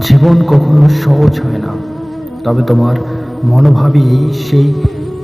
জীবন কখনো সহজ হয় না। তবে তোমার মনোভাবই সেই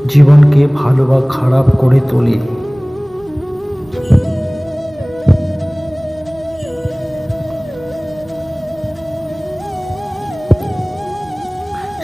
জীবনকে ভালো বা খারাপ করে তোলে।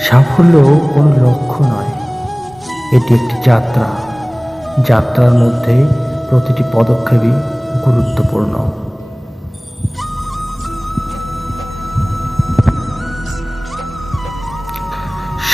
সাফল্য কোনো লক্ষ্য নয়, এটি একটি যাত্রা। যাত্রার মধ্যে প্রতিটি পদক্ষেপই গুরুত্বপূর্ণ।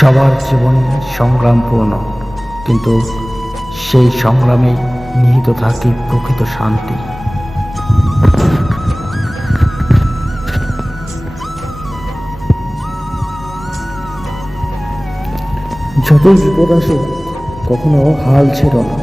সবার জীবনে সংগ্রামপূর্ণ, কিন্তু সেই সংগ্রামে নিহিত থাকে প্রকৃত শান্তি। যতই বিপদ আসুক, কখনো হাল ছেড়ো না।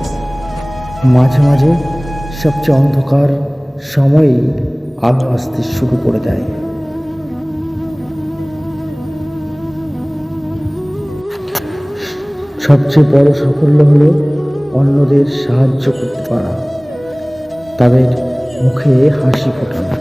মাঝে মাঝে সবচেয়ে অন্ধকার সময়ে আলো আসতে শুরু করে দেয়। সবচেয়ে বড় সাফল্য হলো অন্যদের সাহায্য করতে পারা। তাদের মুখে হাসি ফোটানো।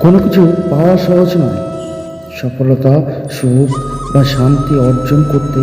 কোনো কিছু পাওয়া সহজ নয়। সফলতা, সুখ বা শান্তি অর্জন করতে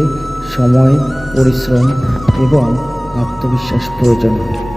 সময়, পরিশ্রম এবং আত্মবিশ্বাস প্রয়োজন হয়।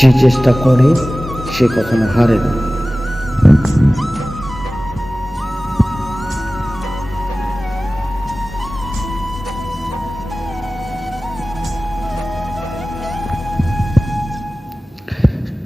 যে চেষ্টা করে, সে কখনো হারে না।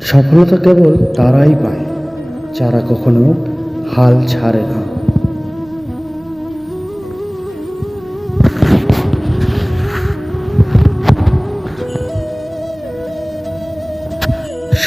সফলতা কেবল তারাই পায়, যারা কখনো হাল ছাড়ে না।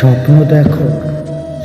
স্বপ্ন দেখো,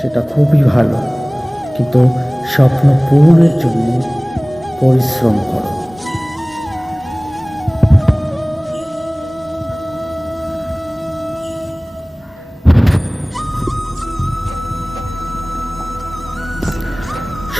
সেটা খুবই ভালো। কিন্তু স্বপ্ন পূরণের জন্য পরিশ্রম করো।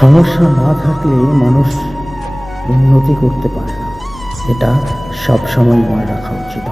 সমস্যা না থাকলে মানুষ উন্নতি করতে পারে না। এটা সবসময় মনে রাখা উচিত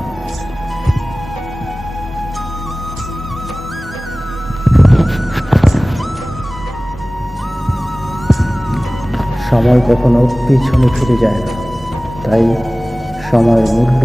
সময় কখনো পিছনে ফিরে যায় না, তাই সময়ের মূল্য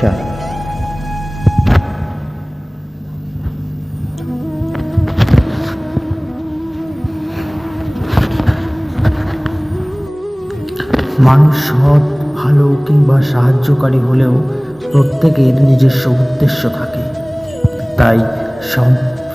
জানা। মানুষ সৎ, ভালো কিংবা সাহায্যকারী হলেও প্রত্যেকের নিজস্ব উদ্দেশ্য থাকে। তাই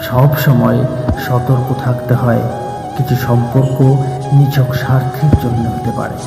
সব সময় সতর্ক থাকতে হয় কিছু সম্পর্ক নিছক স্বার্থের জন্য হতে পারে।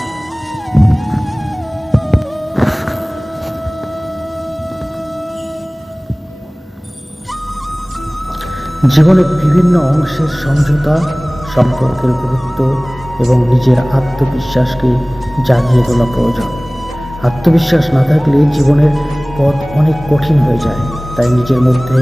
জীবনের বিভিন্ন অংশের সমঝোতা, সম্পর্কের গুরুত্ব এবং নিজের আত্মবিশ্বাসকে জাগিয়ে তোলা প্রয়োজন। আত্মবিশ্বাস না থাকলে জীবনের পথ অনেক কঠিন হয়ে যায়, তাই নিজের মধ্যে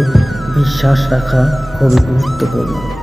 বিশ্বাস রাখা খুবই গুরুত্বপূর্ণ।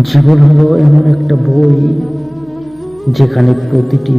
জীবন হলো এমন একটা বই যেখানে প্রতিটি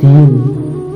দিন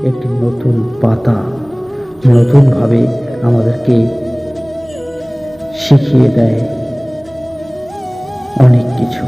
একটি নতুন পাতা নতুনভাবে আমাদেরকে শিখিয়ে দেয় অনেক কিছু।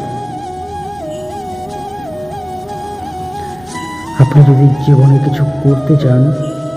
আপনি যদি জীবনে কিছু করতে চান,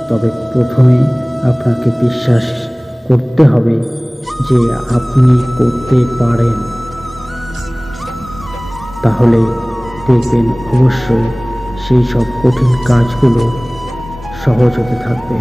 তবে প্রথমে আপনাকে বিশ্বাস করতে হবে যে আপনি করতে পারেন। তাহলে দেখবেন অবশ্যই সেই সব কঠিন কাজগুলো সহজ হতে থাকবে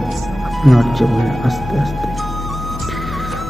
আপনার জীবনে আস্তে আস্তে।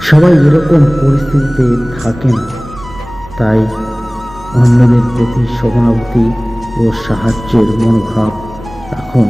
সবাই এরকম পরিস্থিতিতে থাকে না তাই অন্যদের প্রতি সহানুভূতি ও সাহায্যের মনোভাব রাখুন।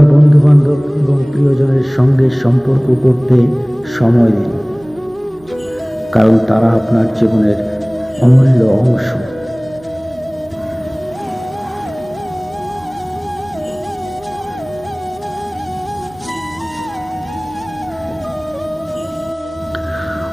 পরিবার বন্ধু বান্ধব এবং প্রিয়জনের সঙ্গে সম্পর্ক করতে সময় দিন। কারণ তারা আপনার জীবনের অমূল্য অংশ।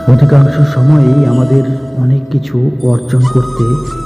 অধিকাংশ সময়েই আমাদের অনেক কিছু অর্জন করতে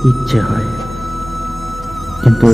ইচ্ছে হয়। কিন্তু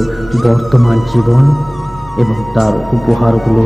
বর্তমান জীবন এবং তার উপহারগুলো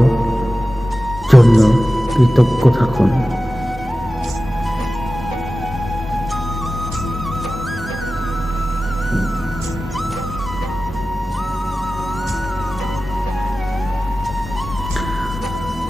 জন্য কৃতজ্ঞ থাকুন।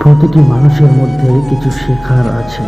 প্রতিটি মানুষের মধ্যে কিছু শেখার আছে।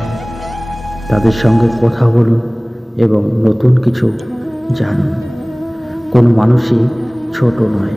তাদের সঙ্গে কথা বলুন এবং নতুন কিছু জানুন। কোনো মানুষই ছোট নয়।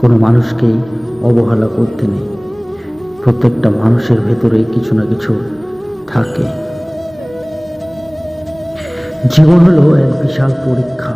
কোনো মানুষকেই অবহেলা করতে নেই। প্রত্যেকটা মানুষের ভেতরে কিছু না কিছু থাকে। জীবন হলো এক বিশাল পরীক্ষা,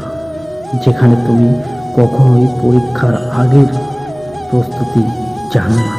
যেখানে তুমি কখনোই পরীক্ষার আগের প্রস্তুতি জানো না।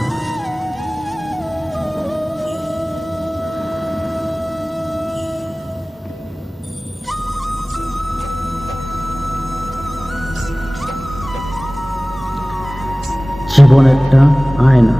জীবন একটা আয়না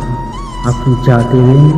আপনি যা দেবেন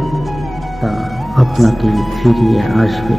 তা আপনাকে ফিরিয়ে আসবে।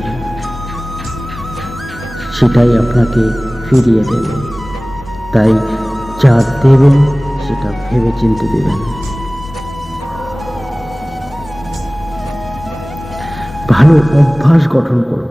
সেটাই আপনাকে ফিরিয়ে দেবে। তাই যা দেবেন সেটা ভেবে চিনতে দেবেন। ভালো অভ্যাস গঠন করুন।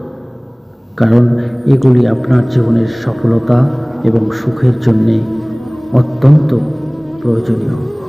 কারণ এগুলি আপনার জীবনের সফলতা এবং সুখের জন্যে অত্যন্ত প্রয়োজনীয়।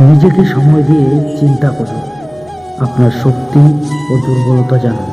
নিজেকে সময় দিয়ে চিন্তা করুন আপনার শক্তি ও দুর্বলতা জানুন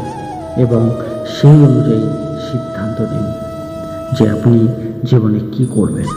এবং সেই অনুযায়ী সিদ্ধান্ত নিন যে আপনি জীবনে কি করবেন।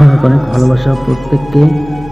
অনেক অনেক ভালোবাসা প্রত্যেককে।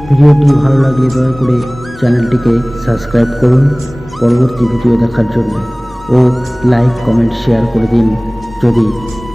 ভিডিওটি ভালো লাগলে দয়া করে চ্যানেলটিকে সাবস্ক্রাইব করুন। পরবর্তী ভিডিও দেখার জন্য ও লাইক, কমেন্ট, শেয়ার করে দিন যদি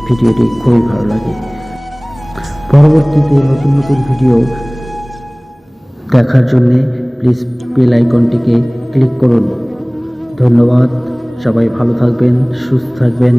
ভিডিওটি খুবই ভালো লাগে। পরবর্তীতে নতুন নতুন ভিডিও দেখার জন্যে প্লিজ বেল আইকনটিকে ক্লিক করুন। ধন্যবাদ, সবাই ভালো থাকবেন, সুস্থ থাকবেন,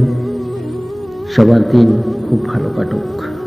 সবার দিন খুব ভালো কাটুক।